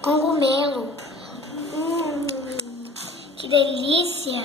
Cogumelo. Hum, que delícia.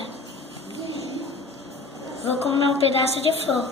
Vou comer um pedaço de flor.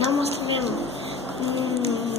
Não mostra minha mão. Hum.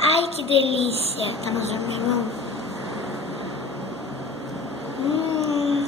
Ai, que delícia. Tá mostrando minha mão? Hum.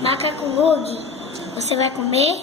Macaco Rug, você vai comer?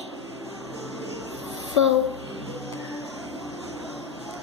Vou.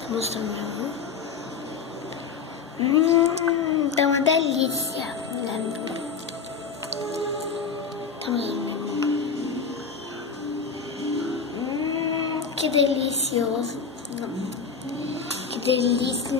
Mostrando? Hum, tá uma delícia. Tá? Hum, que delicioso. Que delícia.